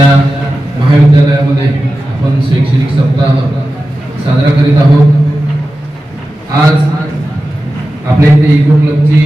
आपल्या महाविद्यालयामध्ये आपण शैक्षणिक सप्ताह साजरा करीत आहोत. आज आपल्या इथे इको क्लबची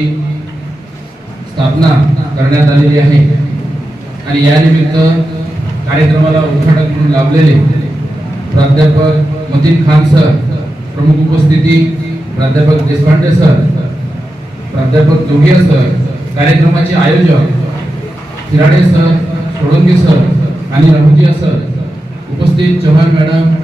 स्थापना करण्यात आलेली आहे आणि यानिमित्त कार्यक्रमाला उद्घाटक म्हणून लाभलेले प्राध्यापक मतीन खान सर प्रमुख उपस्थिती प्राध्यापक देशपांडे सर प्राध्यापक जोगिया सर कार्यक्रमाचे आयोजक हिराडे सर सोळंगी सर आणि राहुजिया सर उपस्थित चव्हाण मॅडम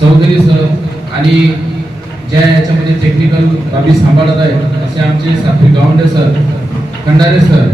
चौधरी सर आणि ज्या याच्यामध्ये टेक्निकल बाबी सांभाळत आहेत असे आमचे सात्विक गावंडे सर खंडारे सर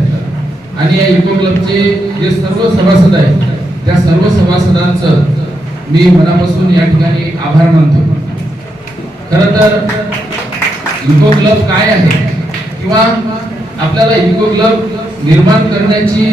आणि या युको क्लबचे जे सर्व सभासद आहेत त्या सर्व सभासदांचं मी मनापासून या ठिकाणी आभार मानतो. खर तर युको क्लब काय आहे? किंवा आपल्याला युको क्लब निर्माण करण्याची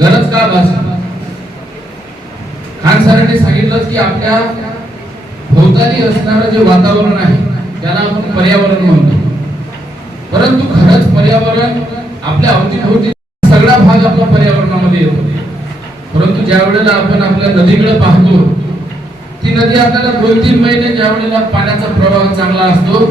गरज का भासली खान सरांनी सांगितलं की आपल्या भोवताली असणारं जे वातावरण आहे त्याला आपण पर्यावरण म्हणतो. परंतु खरंच पर्यावरण आपल्या अवतीभोवती सगळा भाग आपला पर्यावरणामध्ये येतो. परंतु ज्या वेळेला आपण आपल्या नदीकडे पाहतो ती नदी आपल्याला दोन तीन महिने ज्या वेळेला पाण्याचा प्रवाह चांगला असतो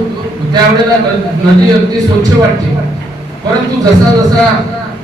त्यावेळेला नदी अगदी स्वच्छ वाटते. परंतु जसा जसा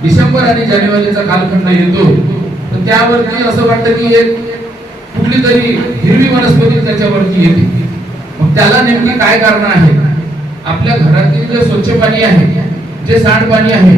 डिसेंबर आणि जानेवारीचा कालखंड येतो. तर त्यावरती असं वाटतं की एक कुठली तरी हिरवी वनस्पती त्याच्यावरती येते. मग त्याला नेमकी काय कारण आहे? आपल्या घरातील जे स्वच्छ पाणी आहे जे सांडपाणी आहे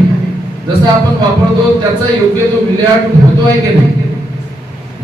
जसं आपण वापरतो त्याचा योग्य तो विल्हेवाट होतो आहे की नाही?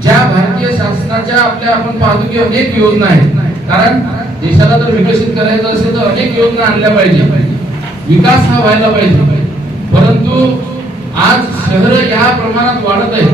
ज्या भारतीय शासनाच्या आपल्या आपण पाहतो की अनेक योजना आहेत. कारण देशाला जर विकसित करायचं असेल तर अनेक योजना आणल्या पाहिजे. विकास हा व्हायला पाहिजे. परंतु आज शहर या प्रमाणात वाढत आहे.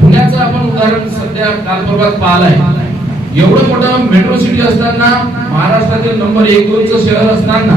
पुण्याचं आपण उदाहरण सध्या कालपर्वात पाहिलं आहे एवढं मोठं मेट्रो सिटी असताना महाराष्ट्रातील नंबर एक दोनचं शहर असताना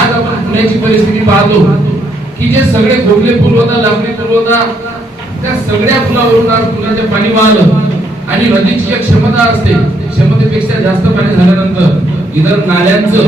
आज आपण पुण्याची परिस्थिती पाहतो. की जे सगळे घोगले पूल होता पुरवता पूल होता त्या सगळ्या पुलावरून आज पुण्याचे पाणी वाहलं. आणि नदीची एक क्षमता असते. क्षमतेपेक्षा जास्त पाणी झाल्यानंतर इतर नाल्यांचं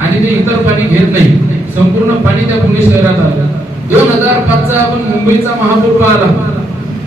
आणि ते इतर पाणी घेत नाही. संपूर्ण पाणी त्या पुणे शहरात आलं. दोन हजार पाचचा आपण मुंबईचा महापूर पाहिला.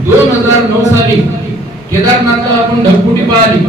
दोन हजार नऊ साली केदारनाथला आपण ढगफुटी पाहिली.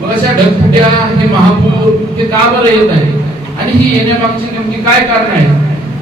मग अशा ढगफुट्या हे महापूर हे का बरं येत आहे? आणि ही येण्यामागची नेमकी काय कारण आहे?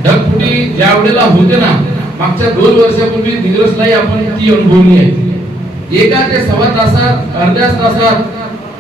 ढगफुटी ज्या वेळेला होते ना मागच्या दोन वर्षापूर्वी दिग्रसलाही आपण ती अनुभवली आहे. एका ते सव्वा तासात अर्ध्या तासात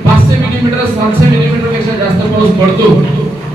पाचशे मिलीमीटर सातशे मिलीमीटरपेक्षा जास्त पाऊस पडतो.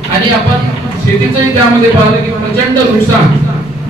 आणि आपण शेतीचंही त्यामध्ये पाहिलं की प्रचंड नुकसान.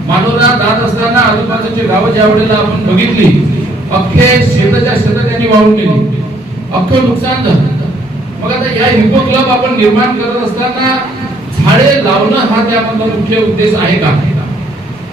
मानोरा जात असताना आजूबाजूची गावं ज्या वेळेला आपण बघितली अख्खे शेताच्या शेतात त्यांनी वाहून गेली. अख्खं नुकसान झालं. मग आता या हिपो क्लब आपण निर्माण करत असताना झाडे लावणं हा त्यामधला मुख्य उद्देश आहे का?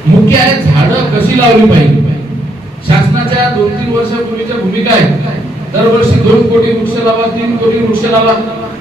मुख्य आहे झाडं कशी लावली पाहिजे? शासनाच्या दोन तीन वर्षापूर्वीच्या भूमिका आहे दरवर्षी दोन कोटी वृक्ष लावा तीन कोटी वृक्ष लावा.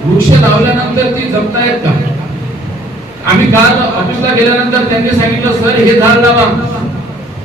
वृक्ष लावल्यानंतर ती जगतायत का? आम्ही काल ऑफिसला गेल्यानंतर त्यांनी सांगितलं सर हे झाड लावा.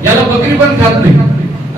याला बकरी पण खात नाही.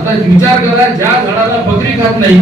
आता विचार करा ज्या झाडाला बकरी खात नाही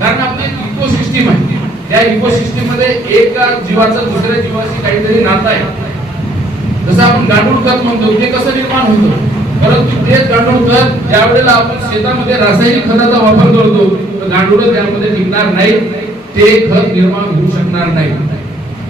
कारण आपलं इको सिस्टीम आहे. त्या इको सिस्टीममध्ये एका जीवाचं दुसऱ्या जीवाशी काहीतरी नातं आहे. जसं आपण गांडूळ खत म्हणतो ते कसं निर्माण होतं? परंतु तेच गांडूळ खत ज्या वेळेला आपण शेतामध्ये रासायनिक खताचा वापर करतो तर गांडूळ त्यामध्ये टिकणार नाही. ते खत निर्माण होऊ शकणार नाही.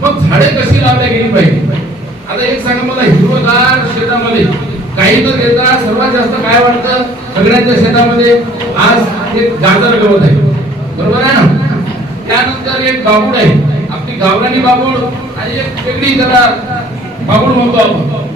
मग झाडे कशी लावल्या गेली पाहिजे? आता एक सांगा मला हिरवगार शेतामध्ये काही न देता सर्वात जास्त काय वाटतं सगळ्यांच्या शेतामध्ये? आज एक गाजर गवत आहे. बरोबर आहे ना? त्यानंतर एक बाबूड आहे. आपली गावरानी बाबूड आणि एक वेगळी जरा बाबूड म्हणतो आपण.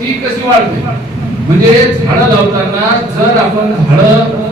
ती कशी वाढते? म्हणजे झाडं लावताना जर आपण झाडं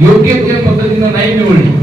योग्य त्या पद्धतीनं नाही निवडली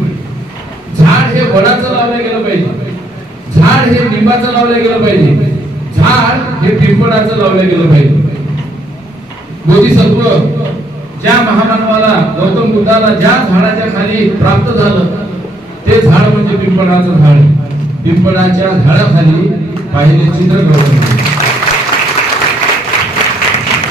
झाड हे वडाचं लावलं गेलं पाहिजे. झाड हे लिंबाचं लावलं गेलं पाहिजे. झाड हे पिंपळाचं लावलं गेलं पाहिजे. बोधिसत्व ज्या महामानवाला गौतम बुद्धाला ज्या झाडाच्या खाली प्राप्त झालं ते झाड म्हणजे पिंपळाचं झाड. पिंपळाच्या झाडाखाली पाहिले चित्र गौतम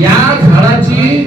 या झाडाची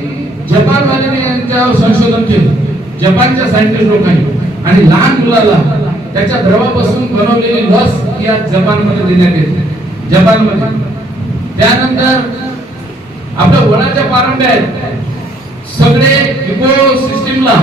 जपान वाल्याने यांच्यावर संशोधन केलं. जपानच्या सायंटिस्ट लोकांनी. आणि लहान मुलाला त्याच्या द्रवापासून बनवलेली लस या जपानमध्ये देण्यात येते. जपानमध्ये. त्यानंतर आपल्या वडाच्या पारंब्या आहेत. सगळे इको सिस्टीमला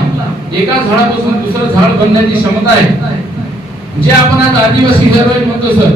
एका झाडापासून दुसरं झाड बनण्याची क्षमता आहे. जे आपण आज आदिवासी हेअर ऑइल म्हणतो सर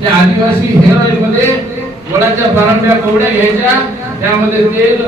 त्या आदिवासी हेअर ऑइलमध्ये वडाच्या पारंब्या कवड्या घ्यायच्या त्यामध्ये तेल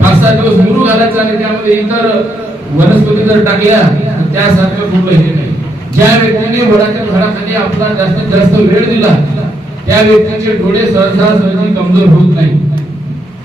पाच सहा दिवस मुरू घालायचं आणि त्यामध्ये इतर वनस्पती जर टाकल्या त्यासारखं कुठलं हे नाही. ज्या व्यक्तीने वडाच्या झाडाखाली आपला जास्तीत जास्त वेळ दिला त्या व्यक्तीचे डोळे सहसा सहजी कमजोर होत नाही.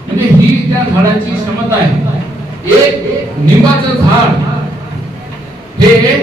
म्हणजे ही त्या झाडाची क्षमता आहे. एक निंबाचं झाड हे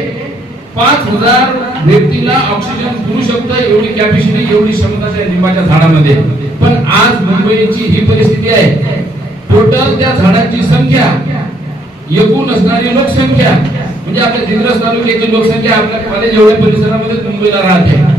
पाच हजार व्यक्तीला ऑक्सिजन पुरू शकतं एवढी कॅपॅसिटी एवढी क्षमता त्या लिंबाच्या झाडामध्ये. पण आज मुंबईची ही परिस्थिती आहे. टोटल त्या झाडाची संख्या एकूण असणारी लोकसंख्या म्हणजे आपल्या दिग्रस तालुक्याची लोकसंख्या आपल्या कॉलेज एवढ्या परिसरामध्ये मुंबईला राहते.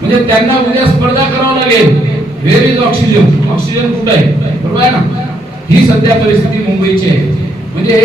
म्हणजे त्यांना उद्या स्पर्धा करावं लागेल. व्हेर इज ऑक्सिजन ऑक्सिजन कुठं आहे? बरोबर आहे ना? ही सध्या परिस्थिती मुंबईची आहे. म्हणजे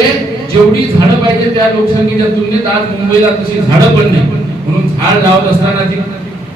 जेवढी झाडं पाहिजे त्या लोकसंख्येच्या तुलनेत आज मुंबईला तशी झाडं पण नाही. म्हणून झाड लावत असताना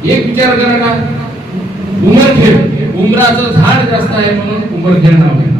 एक विचार करा ना उमरखेड. उमराचं झाड जास्त आहे म्हणून उमरखेड नाव आहे.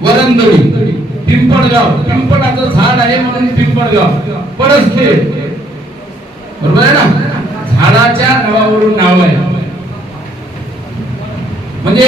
वरंदळी. पिंपळगाव. पिंपळाचं झाड आहे म्हणून पिंपळगाव. परसखेड बरोबर आहे ना? झाडाच्या नावावरून नाव आहे म्हणजे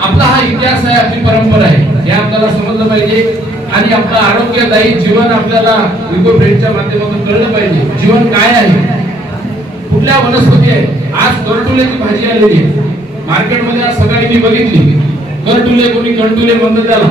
आपला हा इतिहास आहे आपली परंपरा आहे. हे आपल्याला समजलं पाहिजे आणि आपलं आरोग्यदायी जीवन आपल्याला इको फ्रेंडच्या माध्यमातून कळलं पाहिजे. जीवन काय आहे? कुठल्या वनस्पती आहे आज करटुल्याची भाजी आलेली आहे. मार्केटमध्ये आज सकाळी मी बघितली. करटुले कोणी कंटुले म्हणतात त्याला.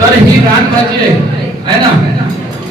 तर ही रानभाजी आहे. आहे ना?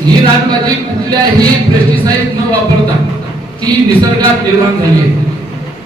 ही रानभाजी कुठल्याही पेस्टिसाइड न वापरता ती निसर्गात निर्माण झाली आहे.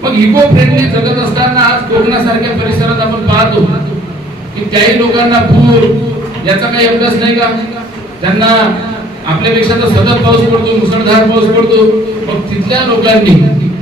मग इको फ्रेंडली जगत असताना आज कोकणासारख्या परिसरात आपण पाहतो की काही लोकांना पूर याचा काही अभ्यास नाही का? त्यांना आपल्यापेक्षा तर सतत पाऊस पडतो मुसळधार पाऊस पडतो. मग तिथल्या लोकांनी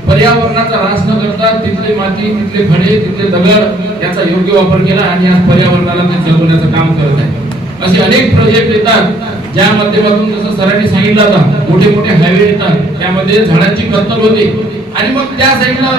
पर्यावरणाचा ऱ्हास न करता तिथली माती तिथले खडे तिथले दगड याचा योग्य वापर केला आणि आज पर्यावरणाला ते जगवण्याचं काम करत आहे असे अनेक प्रोजेक्ट येतात ज्या माध्यमातून जसं सरांनी सांगितलं होता मोठे मोठे हायवे येतात त्यामध्ये झाडांची कत्तल होते. आणि मग त्या साईडला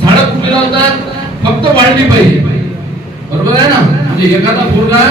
झाड कुठे लावतात. फक्त वाढली पाहिजे. बरोबर आहे ना? म्हणजे एखादा पोरगा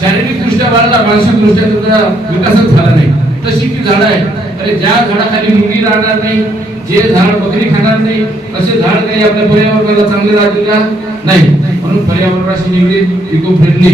शारीरिक दृष्ट्या वाढला मानसिक दृष्ट्या त्याचा विकासच झाला नाही. तशी ती झाडं आहे अरे ज्या झाडाखाली मुंगी राहणार नाही जे झाड बकरी खाणार नाही तसे झाड काही आपल्या पर्यावरणाला चांगले राहतील का? नाही. म्हणून पर्यावरणाशी निगडीत इको फ्रेंडली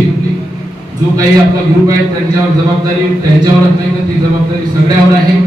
जो काही आपला ग्रुप आहे त्यांच्यावर जबाबदारी त्यांच्यावरच नाही तर ती जबाबदारी सगळ्यावर आहे.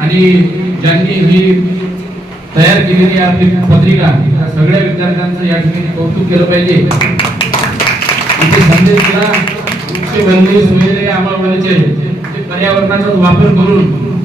आणि ज्यांनी ही तयार केलेली आपली पत्रिका सगळ्या विद्यार्थ्यांचं या ठिकाणी कौतुक केलं पाहिजे. इथे संदेश दिला वृक्ष बनले सोयरे आम्हावलेचे ते पर्यावरणाचा वापर करून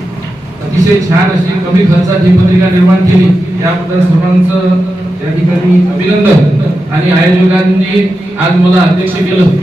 अतिशय छान अशी कमी खर्चात ही पत्रिका निर्माण केली त्याबद्दल सर्वांचं त्या ठिकाणी अभिनंदन. आणि आयोजकांनी आज मला अध्यक्ष केलं.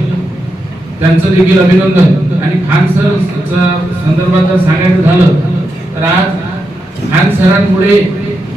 त्यांचं देखील अभिनंदन. आणि खान सर संदर्भात जर सांगायचं झालं तर आज खान सरांमुळे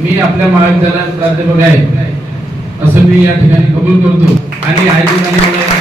मी आपल्या महाविद्यालयात प्राध्यापक आहे. असं मी या ठिकाणी कबूल करतो. आणि आयोजनाने मला